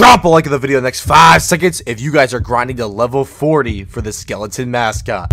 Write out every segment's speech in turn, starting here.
drop a like in the video in the next five seconds if you guys are grinding to level 40 for the skeleton mascot.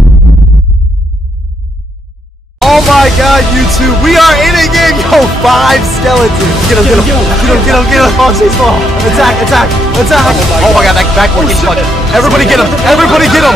Oh my god, YouTube, we are in a game, yo, five skeletons. Get him, get him, get him, get him, get him. Oh, she's small. Attack, attack, attack. Oh my god, that backward getting fucked. Everybody get him, everybody get him.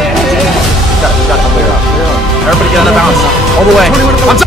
Everybody get out of bounds, all the way. I'm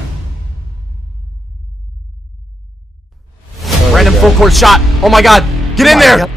Random full court shot. Oh my god, get in there.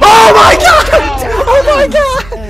Oh my god, oh my god.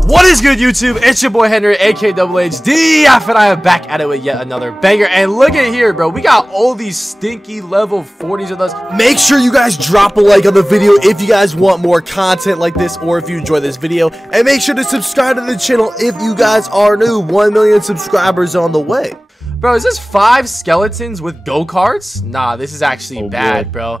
What is good, YouTube? It's your boy Henry, aka Double H DF, and I am back at it with yet another banger. And look at here, bro. We got all these stinky level 40s with us. Make sure you guys drop a like on the video if you guys want more content like this, or if you enjoy this video. And make sure to subscribe to the channel if you guys are new. 1 million subscribers on the way. Bro, is this five skeletons with go-karts? Nah, this is actually Oh, bad, boy. bro.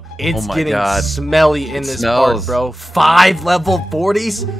Oh it's my getting God. smelly in this park, smells. bro. Five level 40s?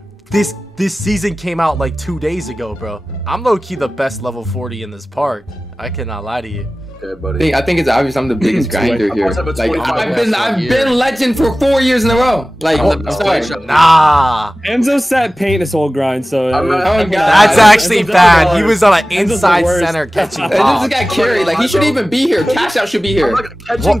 This this season came out like two days ago, bro. I'm low-key the best level 40 in this park. I cannot lie to you. Okay, I buddy. think, I think it's obvious I'm the biggest grinder I here. must have a Like I've been I've year. been legend for four years in a row. Like I'm I'm sorry. Nah. Enzo sat paint this whole grind, so I'm uh, Oh, God. That's actually Enzo's the bad. He was on an inside center catching And this balls. got carried. Like he shouldn't even be here. Cash out should be here. Like, catching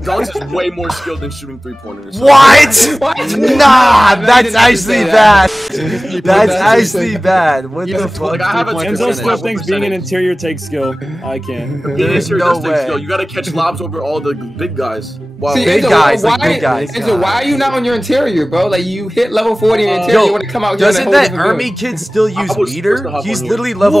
dunks is way more skilled than shooting three pointers. What? What? Nah, that's didn't have to say actually bad. That's actually bad. What Even the if- fuck? Like, I have a Three-point Enzo still thinks being an interior takes skill. I can. Yeah, There's no no way. You gotta catch lobs over all the big guys. Wow. See, Big guys, why, like big guys. Enzo, why are you not on your interior, bro? Like you hit level 40 in interior, Yo, you want to come out here Doesn't that hold different game. kid still use was supposed to meter? He's on here. literally level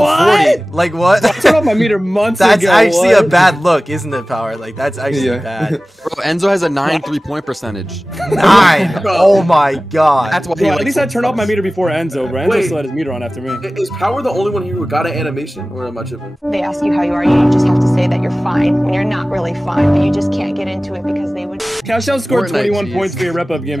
What? 40. Like what? Turn off my meter months That's ago. actually what? a bad look, isn't it, Power? Like that's actually Yeah. bad. Bro, Enzo has a nine three-point percentage. Nine. Oh my god. That's why he at least I turned off my meter before Enzo, bro. Enzo Wait. still had his meter on after me. Is Power the only one here who got an animation, or am I tripping? They ask you how you are, you just have to say that you're fine when you're not really fine, but you just can't get into it because they would. Cash out scored Fortnite, 21 jeez. points for your rep up game,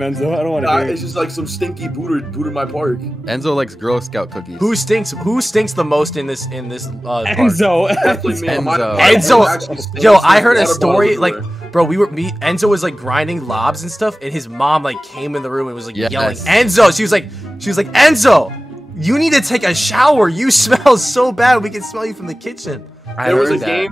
Enzo. I don't want to Nah, hear it's just like some stinky booter booted my park. Enzo likes Girl Scout cookies. Who stinks? Who stinks the most in this in this uh, park? Enzo. Definitely me. Enzo. Enzo, park actually stinks. yo, I heard a story like, bro, we were me. Enzo was like grinding lobs and stuff, and his mom like came in the room and was like Yes. yelling, Enzo. She was like, she was like, Enzo, you need to take a shower. You smell so bad. We can smell you from the kitchen. I There was a that. game.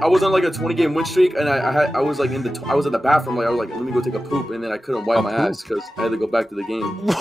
I was on like a 20 game win streak, and I I, had, I was like in the t- I was at the bathroom. Like I was like, let me go take a poop, and then I couldn't wipe A my poop? ass because I had to go back to the game.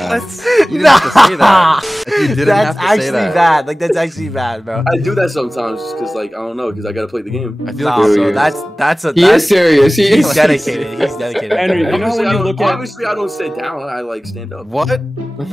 What? You didn't have to say that. If you didn't that's have to say actually that. bad. Like that's actually bad, bro. I do that sometimes just because like I don't know because I gotta play the game. I feel Nah, like bro, serious. that's that's a He that's, is serious. He he's is dedicated. He's dedicated. Henry, you know how Obviously, when I you don't, look at obviously I don't sit down. I like stand up. what?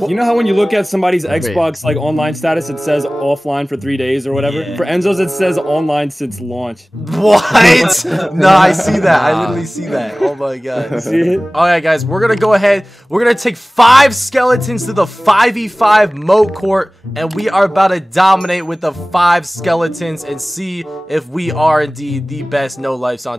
you know how when you look at somebody's Xbox like online status, it says offline for three days or whatever. Yeah. For Enzo's, it says online since launch. What? no, I see that. I literally see that. Oh my god. See it? Alright guys, we're gonna go ahead. We're gonna take five skeletons to the 5v5 moat court, and we are about to dominate with the five skeletons and see if we are indeed the best no lives on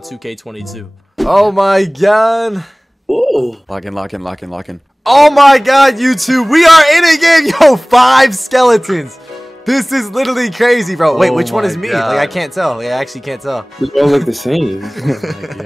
2K22. Oh my god. Oh, Lock in, lock in, lock in, lock in. Oh my god, YouTube. We are in a game. Yo, five skeletons. This is literally crazy, bro. Wait, Oh which one is me? Like, I can't tell. Like, I actually can't tell. They all look the same.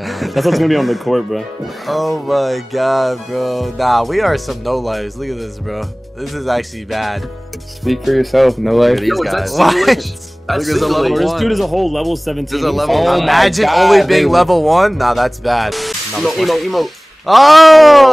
Oh that's what's gonna be on the court, bro. Oh my god, bro. Nah, we are some no lives. Look at this, bro. This is actually bad. Speak for yourself. No life. These yo, is that guys. What? That's Look at level H. This one. dude is a whole level 17. There's a level Oh one. Oh my Imagine God, only being dude. level one. Nah, that's bad. No, Emo, emo, emo. Oh,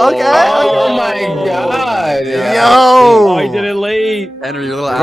oh okay. Oh okay. my god. Oh, he Yo, did it late. Henry, you're a little out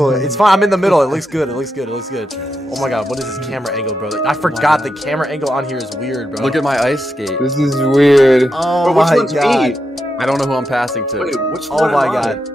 bro, it's fine. I'm in the middle. It looks good. It looks good. It looks good. Oh my god, what is this camera angle, bro? I forgot the camera angle on here is weird, bro. Look at my ice skate. This is weird. Oh Bro, which my one's god. me? I don't know who I'm passing to. Wait, which Oh one my am I? god.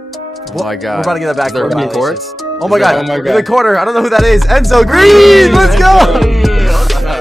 oh my god. We're about to get a back Is there court courts? Oh my Is there- god. Oh my god. In the corner. I don't know who that is. Enzo Green. Let's go.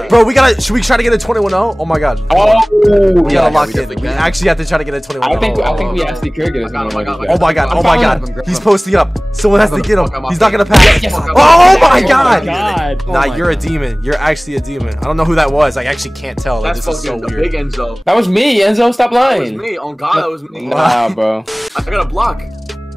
Bro, we gotta. Should we try to get a 21-0? Oh my god. Oh. We Yeah, gotta lock we in. We actually have to try to get a 21 I oh. think I think we Oh. actually could get us got him, I got Oh my god, oh my god. Grab him, grab He's posting up. Someone has to get him. He's not gonna pass. Yes. Oh my Oh my god. god. Nah, you're a demon. You're actually a demon. I don't know who that was. I actually can't tell. Like, That's this is so fucking weird. big Enzo. That was me, Enzo. Stop lying. That was me. On God, that was me. Nah, bro. I got a block.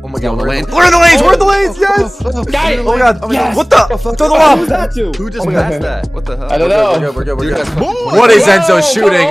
Oh my god, we're, in the lanes. We're in the oh. lanes. We're. Yes. Got oh it. Oh my god. Oh my yes. god. What the? Throw the lob. Who just oh passed that? What the hell? I don't know. We're good. We're good. We're good. We're good. What is Enzo shooting?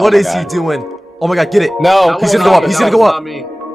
What is he doing? Oh my god, get it. No. He's gonna go up. He's gonna go up.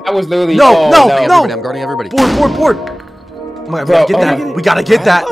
That was literally. No, no, no. I'm guarding everybody. Board, board, board. Oh my god, we gotta get that. We gotta get that.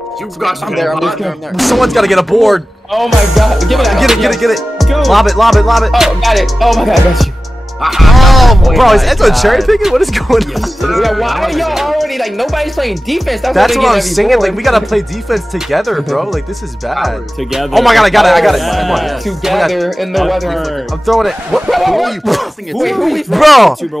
You gosh, I'm there, I'm there, I'm there. Someone's gotta get a board. Oh my god. Give it. Get it, get it, get it. Lob it, lob it, lob it. Oh, got it. Oh my god, I got you. Oh, bro, is Enzo cherry picking? What is going on? Yeah, why are y'all already like nobody's playing defense? That's, That's what I'm saying. Like we gotta play defense together, bro. Like this is bad. Together. Oh my God, I got it! I got it! on oh Together oh in the weather. I'm throwing it. What, bro, who are you passing it? Bro, bro,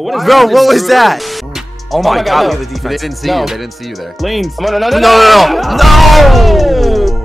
what was that? Oh, oh my, God, the defense. They didn't see you. They didn't see you there. Lanes. On, no, no, no, no, no. no.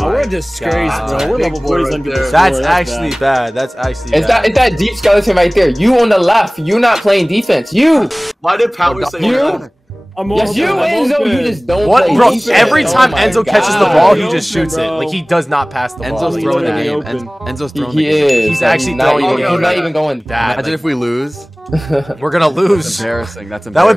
Oh, we're just disgrace, bro. We're level boys under That's, actually bad. bad. That's actually it's bad. That, it's that deep skeleton right there. You on the left. You not playing defense. You. Why did Power say you? That? I'm yes, you Enzo, you just don't. What, bro? Defense. Every oh time oh Enzo God. catches the ball, he just shoots bro. it. Like he does not pass the Enzo's ball. Enzo's throwing the game. Open. Enzo's throwing he the game. Is. He's actually not throwing. Even, he's not, even going that. Imagine if we lose. we're gonna lose. That's embarrassing. That's embarrassing. That would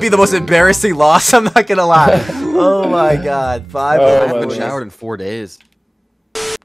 be the most embarrassing loss. I'm not gonna lie. oh my God. Five. Oh, I haven't showered in four days.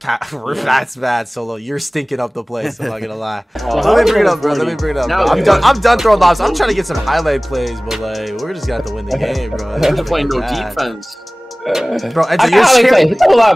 that's bad, Solo. You're stinking up the place. I'm not gonna lie. oh, let me bring it up, bro. Let me bring it up. I'm done. I'm done throwing lobs. I'm trying to get some highlight plays, but like, we're just gonna have to win the game, bro. We're playing no defense. Bro, Enzo, you're sharing.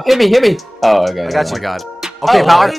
Hit me, hit me. Oh, okay. I got you. Oh, God. Okay, oh, power.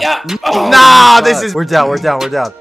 Yeah. oh, nah, this is. We're down. We're down. We're down.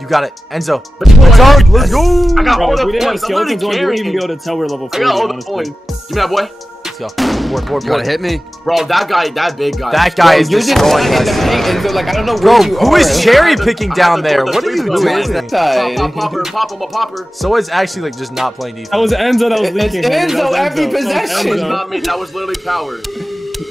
You got it, Enzo. Enzo, let's go. I got bro, all the we points. Didn't even be able to tell we're level four. I got all the points. Give me that boy. Let's go board, board, you board. hit me? Bro, that guy, that big guy. That guy Bro, is destroying us. In like, I don't know Bro, who is cherry picking down there? What are you doing? Pop, popper, pop him, a popper. So it's actually like just not playing defense. That was Enzo that was leaking. Enzo every possession. That was not me. That was literally power.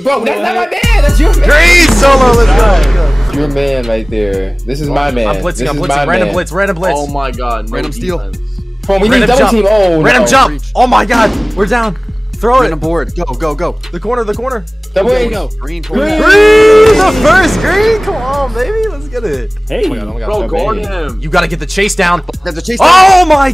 Bro, that's not my man. That's your man. Great solo. Let's go. Your man right there. This is my man. I'm blitzing. This I'm blitzing. Random blitz. Random blitz. Oh my god. Random steal. Bro, we random need double team. Oh, random jump. Oh my god. We're down. Throw Run it. on board. Go, go, go. The corner, the corner. Double A. Go. Green, green. green. The first green. Come on, baby. Let's get it. Hey, oh my god, oh my god. bro, guard him. You got to get the chase down. There's a chase down. Oh my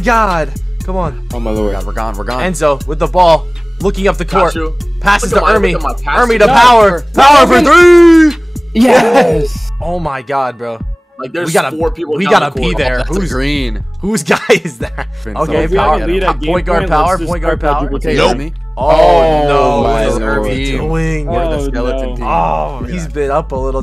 god. Come on. Oh my lord. God, we're gone. We're gone. Enzo with the ball, looking up the court. Passes to Ermi. Ermi to Power. Power for three. Yes. Oh my god, bro. Like there's we gotta, four people. We gotta be there. Oh, Who's green? Whose guy is that? Okay, so power, point guard, power, point guard, power. Okay, nope. Oh, oh, no! What is Irby doing? Oh, the skeleton no. Oh, he's been up a little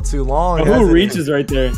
too long. Who reaches it? right there?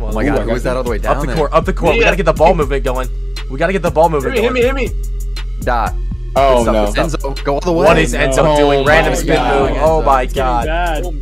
Oh my Ooh, god, who is that all the way down? Up the court, up the court. Yeah. We gotta get the ball movement going. We gotta get the ball movement. Hit me, going. hit me, hit me. Dot. Oh no! Enzo, go all the way. What is Enzo oh, doing? Random spin god. move. Oh my god!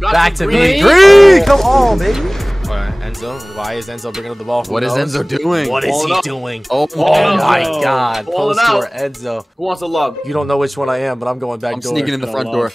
Back to me. Three. Come on, oh. baby. Enzo. Why is Enzo bringing up the ball? Who what knows? is Enzo doing? What is he up. doing? Oh my Enzo. god. Post for Enzo. Who wants a love? You don't know which one I am, but I'm going back I'm door. sneaking in the front door.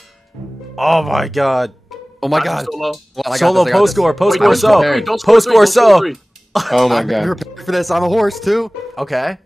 Oh my god. Oh my god. Solo, well, solo this, post score, post Wait, score so. Post score so. Oh my god. You're prepared for this. I'm a horse too. Okay.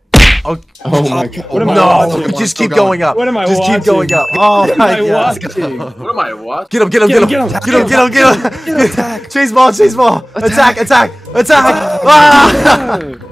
Oh, oh my god. What am no, I watching? just keep going up. What am I just watching? keep going up. Oh my god. Watching? What am I watching? Get him, get him, get him. Get him, get him, get him. Get him, get him, get him. Chase ball, chase ball. Attack, attack, attack. Ah!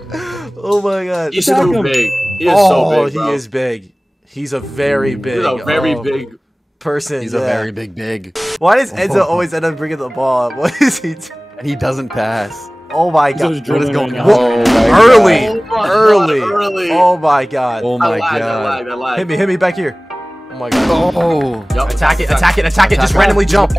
Oh my god. He's attack so him. big. He is oh, so big. He is big. He's a very big. He's a very um, big person. He's yeah. a very big big. Why does Enzo always end up bringing the ball? What is he? And he doesn't pass. Oh, oh my god. What is going on? Oh early. early. Early. Oh my god. Oh my god. I lied, I lied. Hit me, hit me back here. Oh my god. Oh. Yep. Attack it, attack it, attack it. Just randomly jump.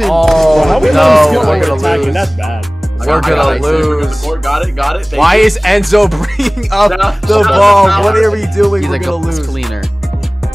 Oh, How we no. We're gonna attacking. lose. That's bad. We're gonna lose. Got it, got it. Why is Enzo bringing up the ball? What are we doing? He's We're like gonna lose. cleaner.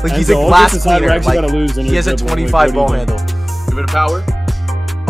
Like he's a glass cleaner. Like, he has a 25 ball handle. Give it a power.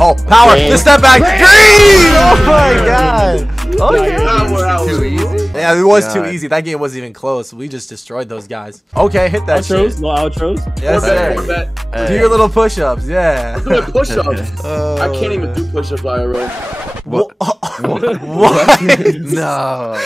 Oh, power! Bang. Just step back. Bang. Dream! Oh my god! Oh yeah. Yeah, it was god. too easy. That game wasn't even close. We just destroyed those guys. Okay, hit that outros, shit. No outros. Yes, sir. Hey. Do your little push-ups. Yeah. i push-ups. oh, I can't even do push-ups IRL. What? What? what? no.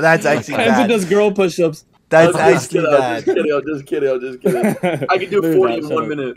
That's actually bad. Does girl push-ups. That's actually bad. I'm just kidding. I'm just kidding. I'm just kidding. I can do 40 in one minute.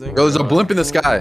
Yo, there's a blimp in the sky.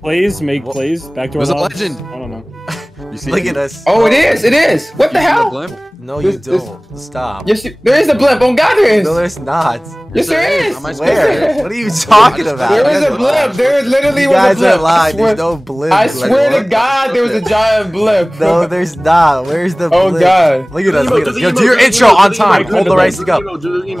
Plays, make What? plays. Back to It was a legend. I don't know. You see? Look it? at us. Oh, it is. It is. What the You see hell? Blimp? No, you This- this- don't. Stop. Yes, you- there is a blimp. Oh God, there is. No, there's not. yes, there is. Am I Where? What are you talking about? There is a Guys, blimp. There is literally You was a guys blimp. are lying. Swear, There's no blimp. I Like, swear to? God, there was a giant blimp. No, there's not. Where's the blip? Oh, blimp? God. Look at us. Look at do us. Yo, emo, do your intro on time. Hold the do right stick up. emo, do the emo.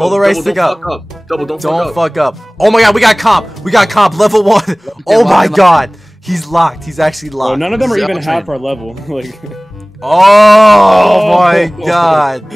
Hold the right stick up. Double, don't, Don't fuck up. fuck up. Oh my god, we got comp. We got comp. Level one. Oh my lock, lock. god. He's locked. He's actually Oh, locked. none of them are even half our level. Like, Oh, oh my god.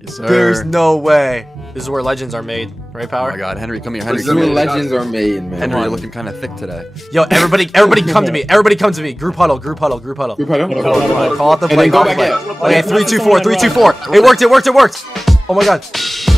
Yes, sir. There's no way. This is where legends are made, right, Power? Oh my god, Henry, come here, This Henry. is where legends are made, man. Henry, you're looking kind of thick today. Yo, everybody, everybody, come to me. Everybody, come to me. Group huddle. Group huddle. Group huddle. Group huddle? Hold on, Call hold on, out the play. Call out the play. Call out the play. Okay, three, two, four, three, two, four. It worked. It worked. It worked. Oh my god.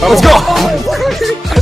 Let's go.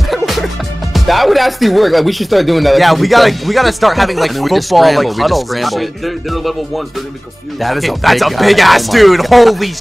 That would actually work. Like we should start doing that. Like, Yeah, we we gotta, we gotta start having like And then we just football scramble, like we just huddles. scramble. They're, they're, they're level ones. They're gonna be confused. That is Okay, a that's a big big guy. ass Oh dude. God. Holy,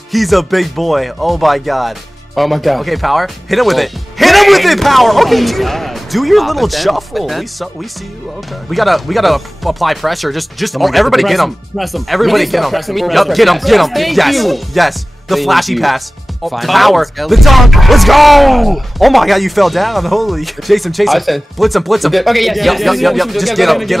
he's a big boy. Oh my god. Oh my god. Okay, power. Hit him with Oh. it. Hit him with it, power. Oh okay, do, do your little it then, shuffle. pop it then. We saw, we see you. Okay. We gotta, we gotta apply pressure. Just, just. Oh, everybody get him. Press them. Everybody get need to press him. him, Yup, get him. Get him. him. Yes, yes. The flashy pass. Oh, Fine. power. The dunk. Let's go. Oh my god, you fell down. Holy. Chase him, chase him. Blitz him, blitz him. Okay, okay, yes, Yeah, Yup, yes, yup, yes, yup, yup. Just get yes, him, yes, get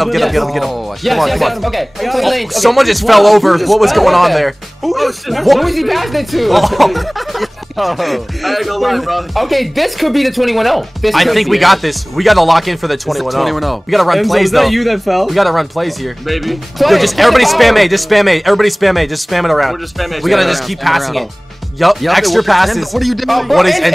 him, get him, yes, get him, get him. Oh, Yes, Come on, yes, come on. okay. Into the lane. Okay. Someone just fell over. What was going on there? Oh shit! Who was he passing it to? Oh. oh, I ain't gonna lie, bro. Okay, this could be the 21-0. This I think we it. got this. We gotta lock in for the 21 21-0. We gotta run Enzo, plays is that though. you that fell? We gotta run plays here. Maybe. Yo, just everybody spam. A, just spam A. Everybody spam A, just spam it around. We're just spamming. We gotta spamming just keep spam passing around. it. Yup, Yup, it extra passes. What are you doing? Oh, bro, What is and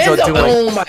Enzo doing? Oh my.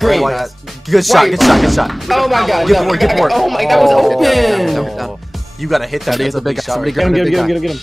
Great. my god. Good shot, Wait. good shot, good shot. Oh my god. Good no, board, good board. Oh my, that was Oh. open. Oh. You gotta hit that. Somebody That's a big big guy. shot. Somebody right Get him, get him, get him, get him.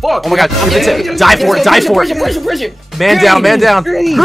Fuck. Oh my god, that's Yes, it. Die for it, die for it. Man down, man down. Green!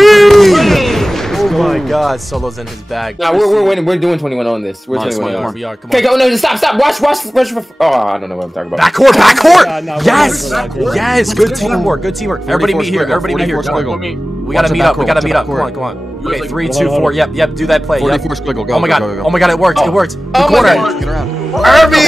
Oh my god, Solo's in his bag. Nah, we're, we're winning. We're doing 21 on this. We're on, 21 come on. on, we are. Come Okay, go. No, stop, stop. Watch, watch, watch. Oh, I don't know what I'm talking about. Backcourt, backcourt. God, no, Yes, not yes. Good teamwork, good teamwork. Everybody meet here. Everybody meet here. 44 Come on. What me? We gotta meet up. We gotta watch meet up. Come on, come on. You Okay, guys, like, three, hold two, on, hold four. on. Yep, yep. Do that play. Yep. 44 squiggle, go, Oh my god. go, go. Oh my god, it worked. Oh. It worked. The Oh corner. God. Get around. Irving.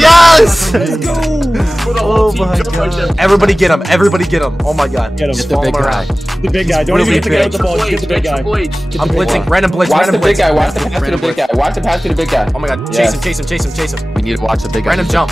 Yes. Let's go. Oh my jump right there. god. Everybody get him. Everybody get him. Oh my god. Get him. Get the big him guy. The big guy. Don't even really get to get big. the ball. Get the big guy. Triple H. I'm blitzing. Random blitz. Watch the big guy. Watch the pass to the big guy. Watch the pass to the big guy. Oh my god. Chase Yes. him. Chase him. Chase him. Chase him. We need to watch the big guy. Random jump.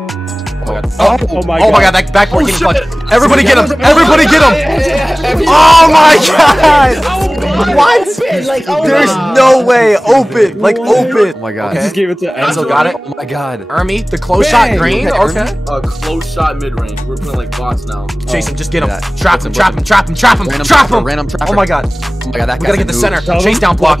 Oh my oh, god. Oh, oh my Oh my god. god. That backboard Oh, getting shit. Everybody get him. Everybody get him. Oh Oh my god. What? Like, oh There's no way. Open. Like open. Oh my god. Just Okay. gave it to Enzo Enzo. got it. Oh my god. Ermi, the close shot Bang. green. Okay, Okay. A uh, close shot mid range. We're playing like bots now. Chase him. Just get him. Oh. Yeah. Trap him. Trap him. Trap him. Trap him. Random Trap him. random trapper. Oh my god. Oh my god, that We guy's gotta get the center. Chase down block.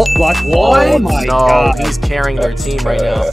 It. Oh. Block. What? Oh my No, god. he's carrying their team right now.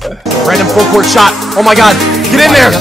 Random full court shot. Oh my god. Get in there.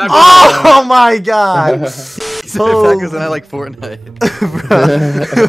Oh my god. He's attackers and I like Fortnite.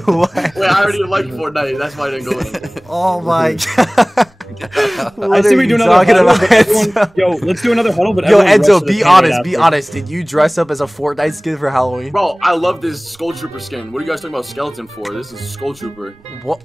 what? Wait, I already like Fortnite. That's why I didn't go in. Oh my god. What I say are we do another talking huddle, about, but everyone, yo, let's do another huddle, but Yo, everyone Enzo, be honest, be honest. Did you dress up as a Fortnite skin for Halloween? Bro, I love this Skull Trooper skin. What are you guys talking about skeleton for? This is Skull Trooper. What?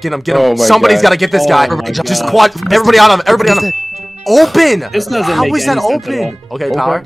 Get him, get him. Oh my Somebody's God. got to get this Oh guy. Just God. quad. Everybody on him. Everybody on him. Open. This doesn't How make is that any sense open? Okay, power.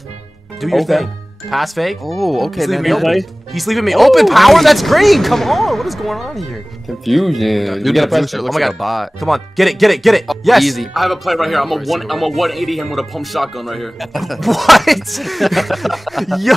Do your Okay. thing. Pass fake. Oh, okay, He's man. leaving me open. He's leaving me open. Power. That's green. Come on. What is going on here? Confusion. You Dude, gotta that blue press shirt Oh my like God. a bot. Come on. Get it. Get it. Get it. Oh, yes. Easy. I have a play right here. I'm a one. I'm a 180 him with a pump shotgun right here. What? Yo.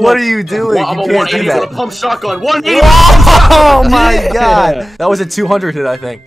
What are you doing? Well, I'm You a 180 with a pump shotgun. 180. Oh my god. That was a 200 hit, I think.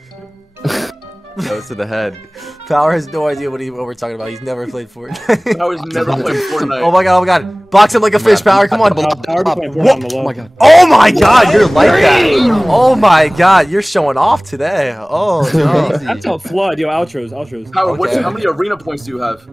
Goes to the head. Power has no idea what, he, what we're talking about. He's never played Fortnite. I was never playing Fortnite. oh my god, oh my god. Box him like a fish, Power. Come on. Power be playing Fortnite What? on the low. Oh my god. Oh my god, you're like that. Oh my god, you're showing off today. Oh no. That's a flood. Yo, outros, outros. Howard, what's, Okay. how many arena points do you have?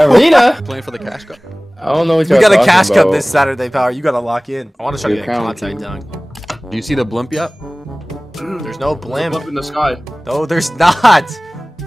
Arena. Playing for the cash cup. I don't know what We you're got a talking cash cup this Saturday, Power. You gotta lock in. I want to try to get a crown contact team. dunk. Do you see the blimp yet? There's no Up blimp. in the sky. No, there's not.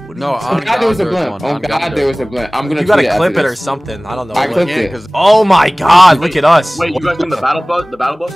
What are No, you on God, there was a blimp. one, Oh on God, there was a blimp. I'm gonna. You gotta clip it or something. I don't know. I What- clipped it. Oh my god, look at us. Wait, you guys in the battle bus? The battle bus?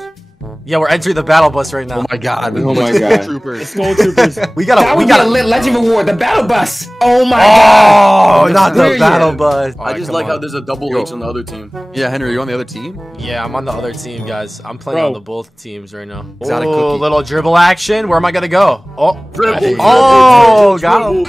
Yeah, we're entering the battle bus right now. Oh my god. Oh my God. Troopers. Skull troopers. we gotta, That we would be a lit legend reward. The battle bus. Oh my oh, god. Oh, not the battle bus. I just come like how there's a double Yo. H on the other team. Yeah, Henry, are you on the other team? Yeah, I'm on the other team, guys. I'm playing Bro. on the both teams right now. Exotic Oh, cookie. little dribble action. Where am I gonna go? Oh, Dribble, Oh, dribble, got him.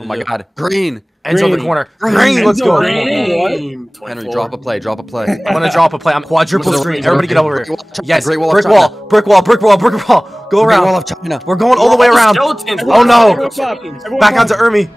Oh my god. Green. Ends on the corner. Green. Green, let's go. Green. Green, Henry, drop a play. Drop a play. I'm gonna drop a play. I'm quadruple What's screen. Everybody get over here. Great wall of China. Yes, Great wall brick wall, brick wall, brick wall, brick wall. Go Great around. wall of China. We're going all the way around. Oh, no. Everyone pop. Everyone Back pop. onto Ermi.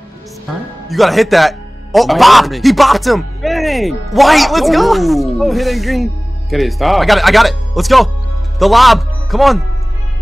You gotta hit that. Oh, Oh, bop! Ermi. He bopped him. Bang. White, let's go. Oh, Ooh. hit it green. Get it, stop. I got it. I got it. Let's go. The lob. Come on.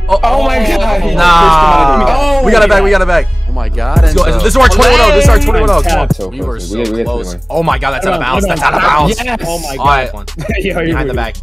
Oh, oh my god. Nah. Oh we got my it back. We got it back. Oh my god. Let's go. Enzo. This is our 21 This is our 21 Come on. So We were so We- we close. 21. Oh my god, that's out of Hold bounds. That's out of on. bounds. Yes. Oh my All right. god. Yo, here Behind we the back.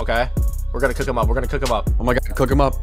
Okay. We're gonna cook him up. We're gonna cook him up. Oh my god. Cook him up.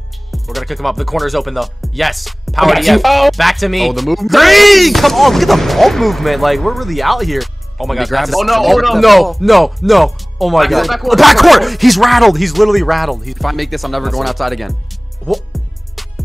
We're gonna cook him up. The corner's open though. Yes. Power I to yes. Oh. Back to me. Oh, the move. Green! Come on, look at the ball movement. Like we're really out here. Oh my god. grab that's Oh, no, oh, no. no, no, no. Oh my Back god. court, back back back court. court. He's rattled. He's literally rattled. He, If I make this, I'm never going outside again.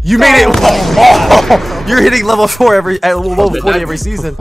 You made it. Oh, you're hitting level four every at level forty every season.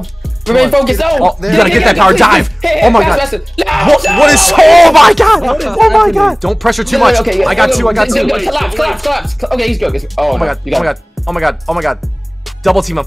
Remain focused. Oh, Oh, you gotta get that power dive. Oh my god. pass it. No, What, what is? Oh my god. Oh my god. Don't pressure too much. okay, I got two. I got two. Collapse, collapse, collapse. Okay, he's good. Oh, Oh my god. Oh my god. Oh my god. Oh my god. Double team him.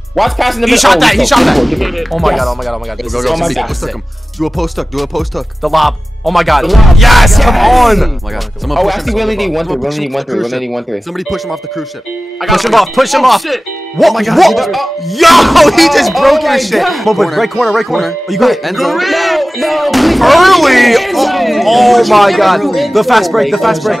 It. Watch passing the He shot Oh, that, he oh, go, shot that. go, give it. Oh my Yes. god. Oh my god. Oh my god. This Go, go, it. Oh my This is God. it. Post hook him. Do a post hook. Do a post hook. The lob. Oh my god. lob. Yes. Come on. Oh my god. Someone Oh, push actually, we only need one three. Someone We only need one the three. We only need one three. Somebody push him off the cruise ship. I got Push him off. Push him Oh, off. shit. What? Oh my God, What? Oh, Yo, oh, he just Oh, broke oh my your shit. God. Come right corner, right corner. Corner. Oh, you got it. No, no, please. Early. Oh, oh my god. The fast break. The fast break.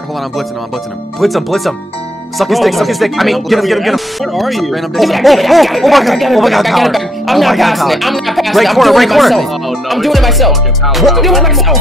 Hold on, I'm blitzing him. I'm blitzing him. Blitz him. Blitz him. Suck his dick. Suck his dick. I mean, get him. Get him. Get him. What are you? Random Oh, dick. oh, oh, oh my God, oh my God, it, I got it Tyler. back. Oh I'm not passing it. I'm not passing Right it. I'm corner, doing right it corner. Oh, I'm doing it myself. I'm doing it myself.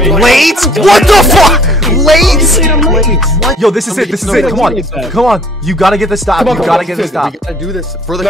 Late? What the fuck? Late? Yo, this is it. This is it. Come on. Come on. You gotta get the stop. You gotta get the stop. We gotta do this for the.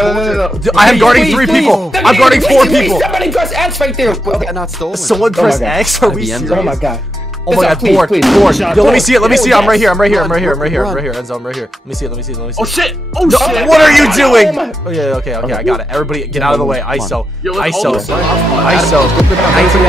Dude, I am guarding three people. I'm guarding four people. Somebody press X right there. They got not stolen. Someone Oh my press God. X. Are we At the end serious? Oh my god. Oh my god, Please, board, please. board. Shot. Yo, let me see it. Let me Oh, see it. I'm yes. right here. I'm right here. I'm right here. I'm right here. I'm right here. Enzo, I'm right here. Let me see it. Let me see it. Let me see it. Oh shit! Oh No, shit! what are you Oh doing? Oh yeah, okay, okay, I got it. Everybody, get out of the way. ISO, Yo, let's ISO, almost set off. ISO. 19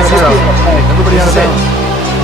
zero. Everybody out This of is it. bounds.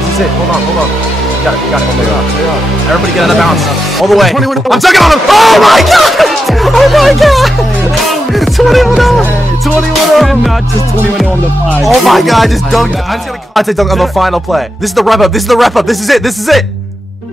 This is it. Hold on, hold on. You got it. You got it. Hold on. Everybody get out of bounds. All the way. I'm tugging on him. Oh my god! Oh my god! 21 21 Not just 21 on the five. Oh my god, I just dunked. I'm just gonna contact dunk on the final play. This is the wrap up. This is the wrap up. This is it. This is it.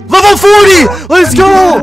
Level 40! Let's go!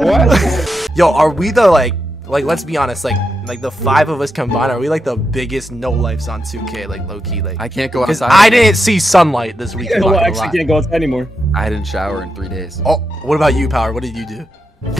Yo, are we the like like let's be honest, like like the five of us combined, are we like the biggest no lives on 2K, like low key, like I can't go because outside. I didn't see sunlight this week. I'm Well, not gonna actually can't go outside anymore. I didn't shower in three days. Oh, what about you, Power? What did you do?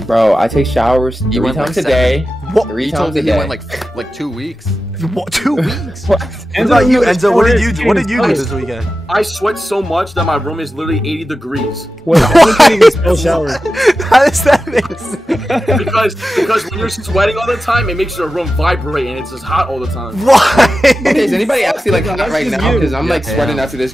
Bro, I take showers three went like times a seven. day. What? Three He times told a me he day. went like like two weeks. What? Two weeks? What? What about you, Enzo? What did you do? What did you do this weekend? I sweat so much that my room is literally 80 degrees. Wait, I can't even spell shower. How does that make sense? Because because when you're sweating all the time, it makes your room vibrate and it's just hot all the time. Why? Okay, is anybody actually like hot right now? Because I'm like Yeah. sweating after this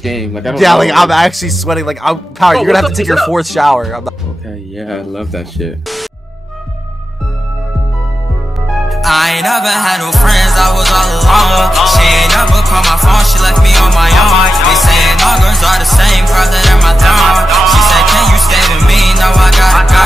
game. Like I don't Yeah, know. like I'm actually sweating. Like I'm Power. Oh, You're gonna have to take your fourth shower. I'm not. Okay, yeah, I love that shit. I ain't never had no friends, I was all alone. She ain't never called my phone, she left me on my own. They saying all girls are the same, probably in my thumb She said, can you stay with me, now I gotta go.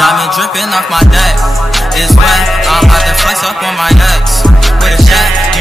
Diamond dripping off my neck, It's wet I'm about to flex up on my ex, with a jack